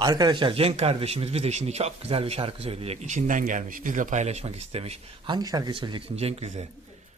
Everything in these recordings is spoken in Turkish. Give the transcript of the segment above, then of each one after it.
Arkadaşlar Cenk kardeşimiz bize şimdi çok güzel bir şarkı söyleyecek. İçinden gelmiş. Bizle paylaşmak istemiş. Hangi şarkı söyleyeceksin Cenk bize?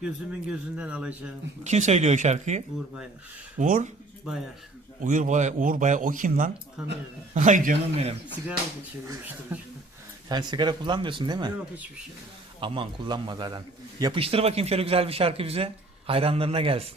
Gözümün gözünden alacağım. Kim söylüyor şarkıyı? Uğur Bayar. Uğur. Bayar. Uğur Baya, Uğur Baya o kim lan? Tanıyorum. Ay canım benim. Sigara uyuşturucu. Sen sigara kullanmıyorsun değil mi? Yok hiçbir şey. Aman kullanma zaten. Yapıştır bakayım şöyle güzel bir şarkı bize. Hayranlarına gelsin.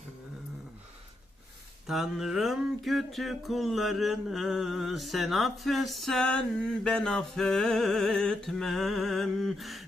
Tanrım kötü kullarını sen affetsen ben affetmem.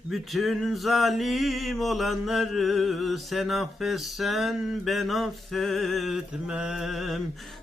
Bütün zalim olanları sen affetsen ben affetmem.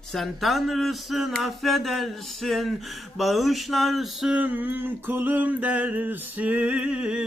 Sen Tanrısın affedersin, bağışlarsın kulum dersin.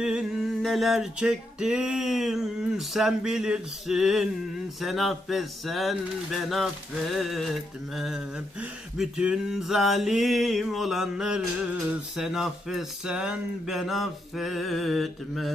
Neler çektim sen bilirsin, sen affetsen ben affetmem. Bütün zalim olanları sen affetsen ben affetmem.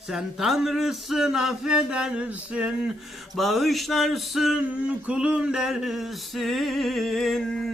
Sen Tanrısın affedersin, bağışlarsın kulum dersin.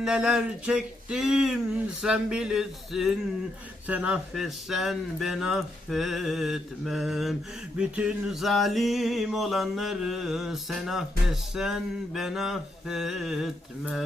Neler çektim sen bilirsin, sen affetsen ben affetmem. Bütün zalim olanları sen affetsen ben affetmem.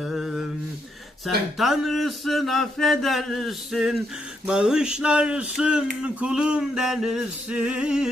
Sen Tanrısın affedersin, bağışlarsın kulum dersin.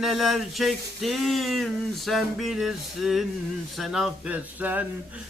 Neler çektim sen bilirsin, sen affetsen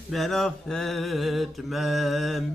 ben affetmem.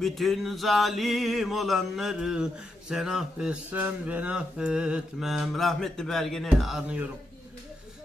Bütün zalim olanları sen affetsen ben affetmem. Rahmetli Bergen'i anıyorum.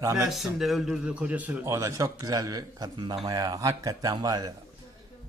Rahmetli. Mersin'de öldürdü, kocası öldürdü. O da çok güzel bir kadındı ama ya. Hakikaten var ya.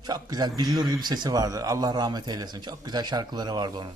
Çok güzel billur gibi sesi vardı. Allah rahmet eylesin. Çok güzel şarkıları vardı onun.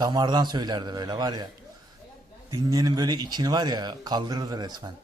Damardan söylerdi böyle var ya. Dinleyenin böyle içini var ya kaldırırdı resmen.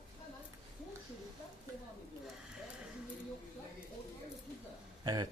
Evet.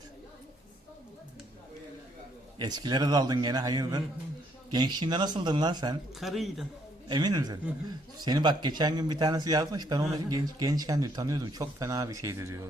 Eskilere daldın gene hayırdır? Gençliğinde nasıldın lan sen? Karıydı. Emin misin? Seni bak geçen gün bir tanesi yazmış ben onu genç, gençken diyor tanıyordum çok fena bir şeydi diyor.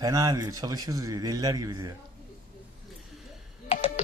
Fena diyor çalışıyoruz diyor deliler gibi diyor.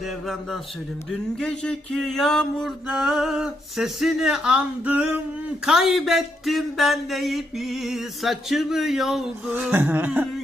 Devrandan söyleyeyim. Dün geceki yağmurda sesini andım. Kaybettim ben de ipi saçımı yoldum.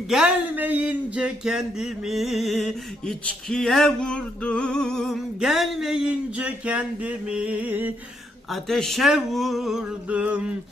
Gelmeyince kendimi içkiye vurdum. Gelmeyince kendimi ateşe vurdum.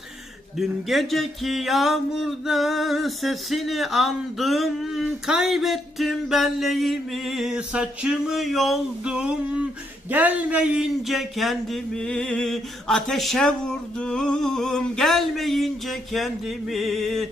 Dün geceki yağmurda sesini andım Kaybettim benliğimi saçımı yoldum Gelmeyince kendimi ateşe vurdum Gelmeyince kendimi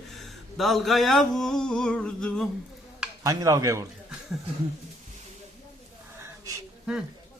dalgaya vurdum Hangi dalgaya vurdu? Şş,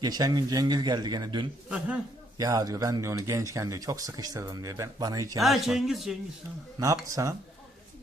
Geçen gün Cengiz geldi gene dün. Aha. Ya diyor ben diyor onu gençken diyor çok sıkıştırdım diyor. Ben bana hiç Ha yanaşma. Cengiz Cengiz ha. Ne yaptı sana?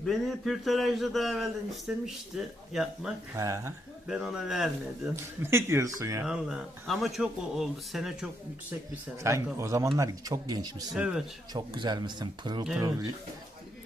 Beni pürtelajda daha evvelden istemişti yapmak He. Ben ona vermedim ne diyorsun ya? Allah. Ama çok o oldu. Sene çok yüksek bir sene. Sen Bakalım. o zamanlar çok gençmişsin. Evet. Çok güzelmişsin. Pırıl pırıl bir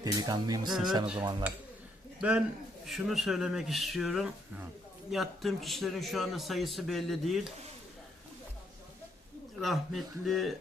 delikanlıymışsın sen Evet. o zamanlar. Ben şunu söylemek istiyorum. Yattığım kişilerin şu anda sayısı belli değil. Rahmetli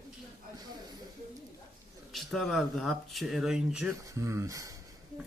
çıta vardı, hapçı, eroinci.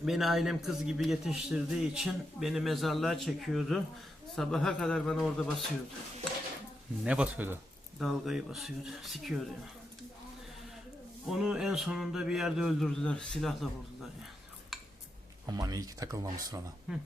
Beni ailem kız gibi yetiştirdiği için beni mezarlığa çekiyordu. Sabaha kadar bana orada basıyordu. Ne basıyordu? Dalgayı basıyordu, sikiyordu. yani. Onu en sonunda bir yerde öldürdüler, silahla vurdular. Yani. Aman iyi ki takılmamışsın ona.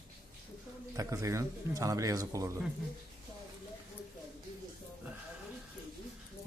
Takılsaydın sana bile yazık olurdu.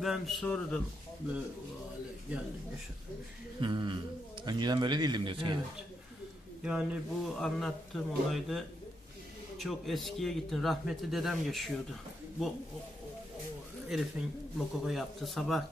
Ben sonradan böyle o hale geldim, yaşadım. Hmm. Önceden böyle değildim diyorsun yani. Evet. Yani bu anlattığım olayda çok eskiye gittin. Rahmetli dedem yaşıyordu. Bu o, o, o herifin Mokoko yaptı. Sabah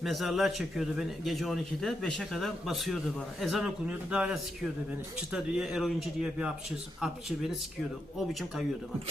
mezarlığa çekiyordu beni gece 12'de 5'e kadar basıyordu bana. Ezan okunuyordu daha hala sikiyordu beni. Çıta diye eroinci diye bir hapçı, hapçı beni sikiyordu. O biçim kayıyordu bana.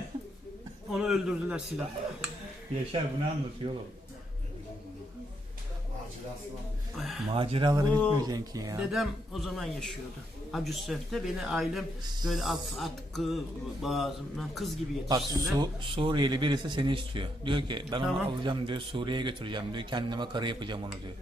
Onu öldürdüler silahla. Yaşar bu ne anlatıyor oğlum? Maceraları Bu bitmiyor Cenk'in ya. dedem o zaman yaşıyordu. Hacüssef'te. Beni ailem böyle at, atkı boğazımdan kız gibi Bak yetiştirdiler. Su- Suriyeli birisi seni istiyor. Diyor ki ben Tamam. onu alacağım diyor Suriye'ye götüreceğim diyor. Kendime karı yapacağım onu diyor.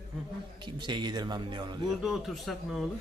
Kimseye yedirmem diyor onu diyor. Burada otursak ne olur?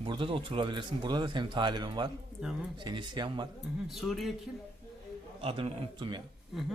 Burada da oturabilirsin. Burada da senin talibin var. Tamam. Seni isteyen var. Hı hı. Suriye kim? Adını unuttum ya. Hı hı.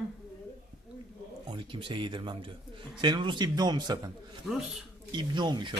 Onu kimseye yedirmem diyor. Senin Rus ibni olmuş zaten. Rus. İbni olmuş o.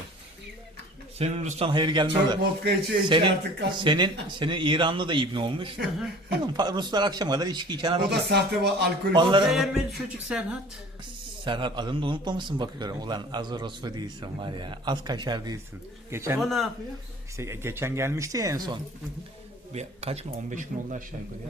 Senin Rus'tan hayır gelmez. Çok vodka içe içe Senin, artık kalkmış. senin, senin İranlı da ibni olmuş. Oğlum Ruslar akşama kadar içki içen O da adam. sahte va- alkol. Onlara- Beğenmedi çocuk Serhat. Serhat adını da unutmamışsın bakıyorum. Ulan az orospu değilsin var ya. Az kaşar değilsin. Geçen O ne yapıyor? işte geçen gelmişti ya en son. Bir, kaç gün 15 gün oldu aşağı yukarı ya.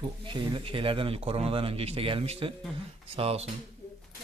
Şu şey, şeylerden önce koronadan önce işte gelmişti. Sağ olsun.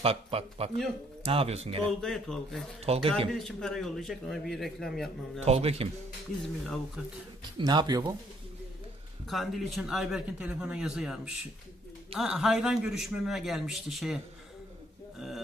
Bak bak bak. Yok. Ne yapıyorsun gene? Tolga'ya Tolga. Tolga Kandil kim? için para yollayacak ama bir reklam yapmam lazım. Tolga kim? İzmir avukat. Ne yapıyor bu? Kandil için Ayberk'in telefona yazı yazmış. Ha, hayran görüşmeme gelmişti şeye.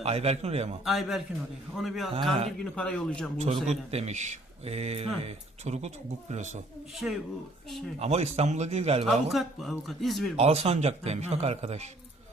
Ayberk oraya mı? Ayberk'in oraya. Onu bir Ha. kandil günü para yollayacağım bu Turgut demiş. Ee, Ha. Turgut hukuk bürosu. Şey bu şey. Ama İstanbul'da değil galiba bu. Avukat bu avukat. İzmir bu. Alsancak'taymış bak arkadaş.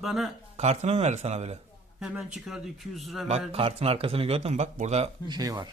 Bana Kartını mı verdi sana böyle? hemen çıkardı 200 lira Bak verdi. kartın arkasını gördün mü? Bak burada şey var.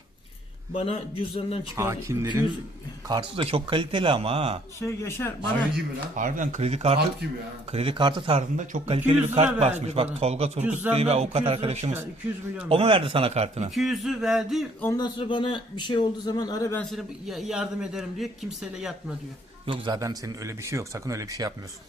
Bana cüzdanından çıkardı. 200 Hakimlerin kartı da çok kaliteli ama ha. şey Yaşar bana Ay gibi lan. Harbiden kredi kartı At gibi ya. kredi kartı tarzında çok kaliteli 200 bir lira kart verdi basmış. bana. Bak Tolga Turgut diye bir Cüzdandan avukat 200 lira arkadaşımız. çıkardı, 200 milyon O mu verdi. verdi sana kartını? 200'ü verdi. Ondan sonra bana bir şey olduğu zaman ara ben sana ya- yardım ederim diyor. Kimseyle yatma diyor. Yok zaten senin öyle bir şey yok. Sakın öyle bir şey yapmıyorsun.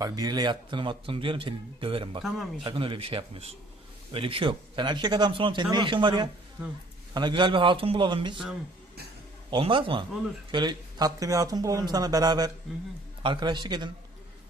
Bak biriyle yattığını attığını diyorum seni döverim bak. Tamam ya. Sakın öyle bir şey yapmıyorsun. Öyle bir şey yok. Sen erkek adamsın oğlum. Senin Tamam, ne işin var tamam, ya? Tamam. Sana güzel bir hatun bulalım biz. Tamam. Olmaz mı? Olur. Şöyle tatlı bir hatun bulalım sana beraber. Arkadaşlık edin.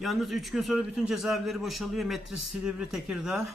Yalnız 3 gün sonra bütün cezaevleri boşalıyor. Metris, Silivri, Tekirdağ.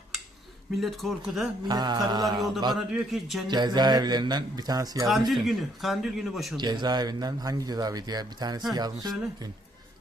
Millet korkuda. Millet Ha, karılar yolda bak, bana diyor ki cennet cennet. Cezaevlerinden bir tanesi yazmış. Kandil dün. günü. Kandil günü boşalıyor. Cezaevinden hangi cezaeviydi ya? Bir tanesi Heh, yazmış söyle. dün.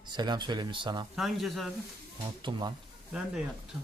Selam söylemiş sana. Hangi cezaevi? Unuttum lan. Ben de yattım.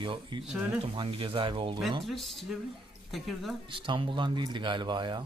Yo, Söyle. unuttum hangi cezaevi olduğunu. Metris, Silivri, Tekirdağ. İstanbul'dan değildi galiba ya.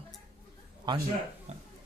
Hangi? Güzel.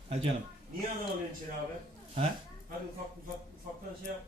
Ha canım. Niye ana alıyorsun içeri abi? He? Hadi ufak ufak ufaktan şey yap.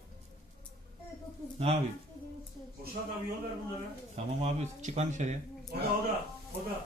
Ne yapayım? Boşalt abi yol ver bunları. Tamam abi çık lan dışarıya. O da o da o da.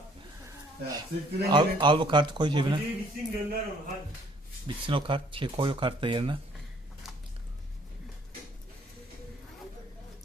Ya Al, gelin. al bu kartı koy cebine. videoyu bitsin gönder onu hadi. Bitsin o kart. Şey koy o kartla yerine.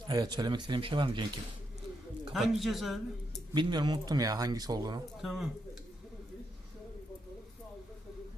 Evet söylemek istediğim bir şey var mı Cenk'im? Kapat. Hangi cezaevi? Bilmiyorum unuttum ya hangisi olduğunu. Tamam.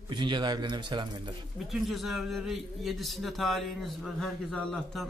Bütün cezaevlerine bir selam gönder. Bütün cezaevleri yedisinde talihiniz var. Herkese Allah'tan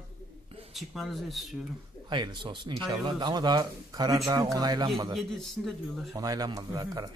çıkmanızı istiyorum. Hayırlısı olsun inşallah. Hayırlı olsun. Ama daha karar Üç daha onaylanmadı. Ye- yedisinde diyorlar. Onaylanmadı daha karar.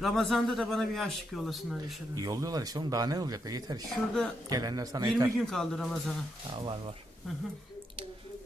Ramazan'da da bana bir aşık yollasınlar Yaşar. Yolluyorlar işte oğlum daha ne olacak yeter işte. Şurada Gelenler sana 20 yeter. gün kaldı Ramazan'a. Ha, var var.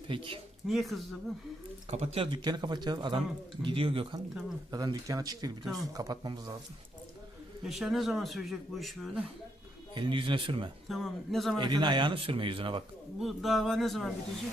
Peki. Niye kızdı bu? Kapatacağız dükkanı kapatacağız. Adam Tamam. gidiyor Gökhan. Tamam. Zaten dükkan açık değil biliyorsun. Tamam. Kapatmamız lazım. Yaşar ne zaman sürecek bu iş böyle? Elini yüzüne sürme. Tamam. Ne zaman Elini kadar- ayağını sürme yüzüne bak. Bu dava ne zaman bitecek?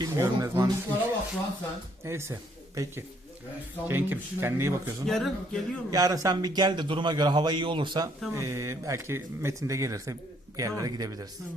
Bilmiyorum ne Oğlum zaman. kuyruklara bak lan sen. Neyse. Peki. Ya İstanbul'un Cenk'im dışına kendine iyi bakıyorsun. Yarın geliyor mu? Yarın sen bir gel de duruma göre hava iyi olursa Tamam. eee, belki Metin de gelirse bir yerlere Tamam. gidebiliriz. Tamam.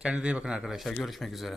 Kendinize iyi bakın arkadaşlar. Görüşmek üzere.